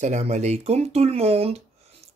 Salam alaikum tout le monde.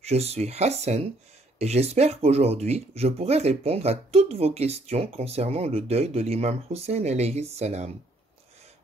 Je suis Hassan et j'espère qu'aujourd'hui je pourrai répondre à toutes vos questions concernant le deuil de l'imam Hussein alayhi salam.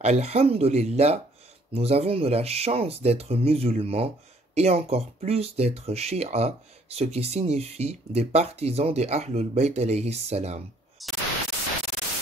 Alhamdulillah, nous avons de la chance d'être musulmans et encore plus d'être Shia, ce qui signifie des partisans des Ahlul Bayt alayhi salam.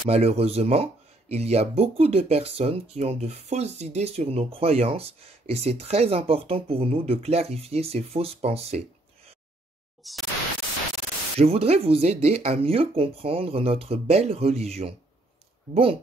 Malheureusement, il y a beaucoup de personnes qui ont de fausses idées sur nos croyances et c'est très important pour nous de clarifier ces fausses pensées. Je voudrais vous aider à mieux comprendre notre belle religion. Bon,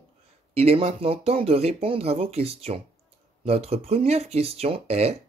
il est maintenant temps de répondre à vos questions. Notre première question est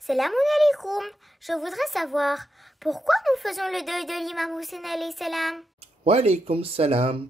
Salam alaikum. Je voudrais savoir pourquoi nous faisons le deuil de l'imam Hussein alayhi salam? Wa alaykum salam.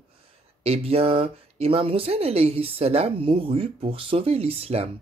Eh bien, Imam Hussein alayhi salam mourut pour sauver l'islam.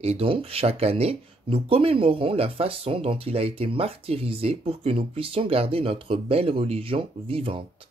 Et donc, chaque année, nous commémorons la façon dont il a été martyrisé pour que nous puissions garder notre belle religion vivante.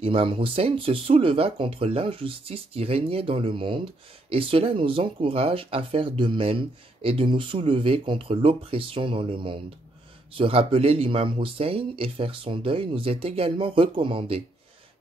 Imam Hussein se souleva contre l'injustice qui régnait dans le monde et cela nous encourage à faire de même et de nous soulever contre l'oppression dans le monde. Se rappeler l'imam Hussein et faire son deuil nous est également recommandé.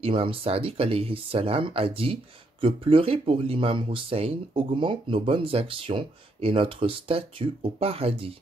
Imam Sadiq salam a dit que pleurer pour l'imam Hussein augmente nos bonnes actions et notre statut au paradis.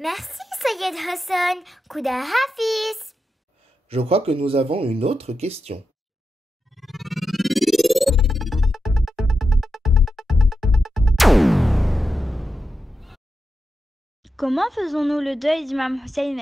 Merci Sayyid Hassan. Kuda Hafiz. Je crois que nous avons une autre question. Comment faisons-nous le deuil d'Imam Hussein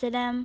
salam?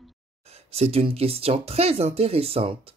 C'est une question très intéressante.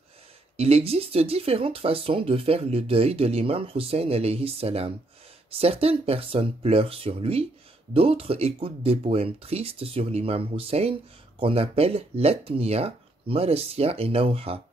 Il existe différentes façons de faire le deuil de l'imam Hussein salam. Certaines personnes pleurent sur lui, d'autres écoutent des poèmes tristes sur l'imam Hussein qu'on appelle Latmiya, Marasya et Nauha.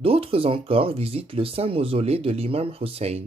D'autres encore visitent le saint mausolée de l'imam Hussein.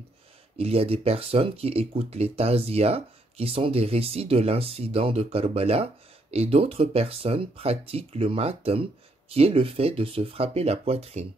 Il y a des personnes qui écoutent les Tazia, qui sont des récits de l'incident de Karbala, et d'autres personnes pratiquent le matam, qui est le fait de se frapper la poitrine.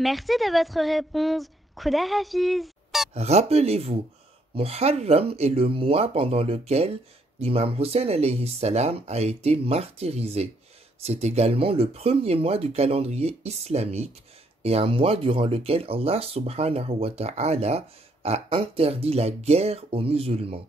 Merci de votre réponse. Kuda Hafiz. Rappelez-vous, Muharram est le mois pendant lequel l'imam Hussein alayhi salam a été martyrisé. C'est également le premier mois du calendrier islamique et un mois durant lequel Allah subhanahu wa ta'ala a interdit la guerre aux musulmans.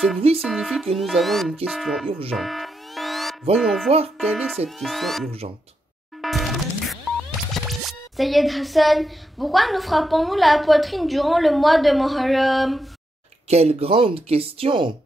Ce bruit signifie que nous avons une question urgente. Voyons voir quelle est cette question urgente. Sayyid Hassan, pourquoi nous frappons-nous la poitrine durant le mois de Muharram? Quelle grande question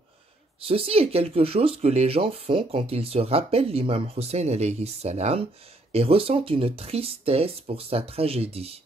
Ceci est quelque chose que les gens font quand ils se rappellent l'imam Hussein salam et ressentent une tristesse pour sa tragédie.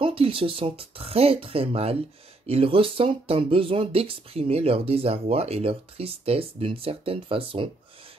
Quand ils se sentent très très mal, ils ressentent un besoin d'exprimer leur désarroi et leur tristesse d'une certaine façon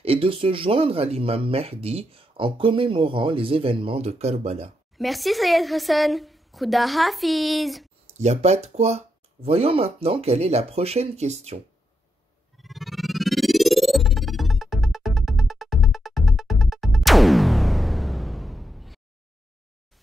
et de se joindre à l'imam Mahdi en commémorant les événements de Karbala. Merci Sayyid Hassan. Kuda Hafiz. Y a pas de quoi. Voyons maintenant quelle est la prochaine question.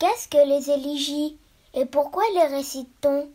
Qu'est-ce que les éligies et pourquoi les récite-t-on?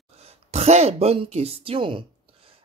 Très bonne question.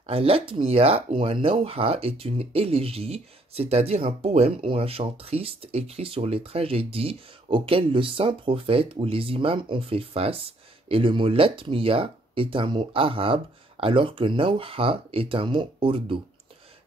Un latmiya ou un nauha est une élégie, c'est-à-dire un poème ou un chant triste écrit sur les tragédies auxquelles le saint prophète ou les imams ont fait face, et le mot latmiya est un mot arabe, alors que nauha est un mot ourdou.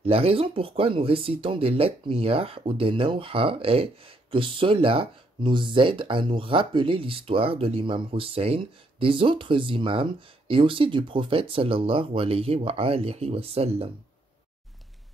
La raison pourquoi nous récitons des latmiyah ou des nauha est que cela nous aide à nous rappeler l'histoire de l'imam Hussein, des autres imams et aussi du prophète sallallahu alayhi wa alihi wa sallam.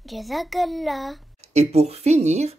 Jazakallah. Et pour finir,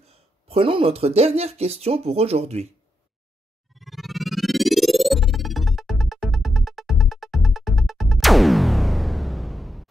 prenons notre dernière question pour aujourd'hui.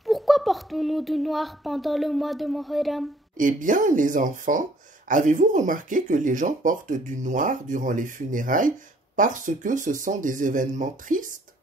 Pourquoi portons-nous du noir pendant le mois de Muharram? Eh bien, les enfants, avez-vous remarqué que les gens portent du noir durant les funérailles parce que ce sont des événements tristes?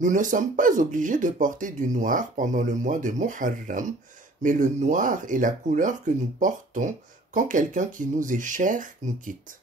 Nous ne sommes pas obligés de porter du noir pendant le mois de Muharram, mais le noir est la couleur que nous portons quand quelqu'un qui nous est cher nous quitte.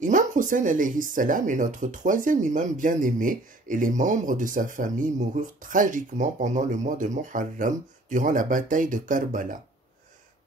Imam Hussein alayhi salam est notre troisième imam bien-aimé et les membres de sa famille moururent tragiquement pendant le mois de Muharram durant la bataille de Karbala.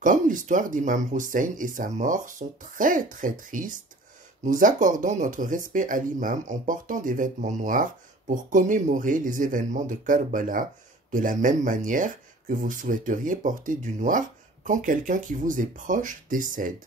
Comme l'histoire d'Imam Hussein et sa mort sont très très tristes, nous accordons notre respect à l'imam en portant des vêtements noirs pour commémorer les événements de Karbala de la même manière que vous souhaiteriez porter du noir quand quelqu'un qui vous est proche décède.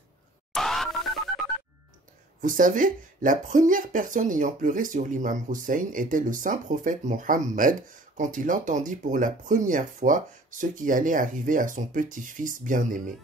Vous savez, la première personne ayant pleuré sur l'imam Hussein était le saint prophète Mohammed quand il entendit pour la première fois ce qui allait arriver à son petit-fils bien-aimé.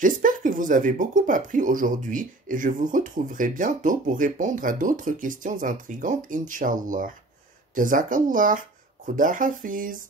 J'espère que vous avez beaucoup appris aujourd'hui et je vous retrouverai bientôt pour répondre à d'autres questions intrigantes, inshallah. Jazakallah, Khuda Hafiz.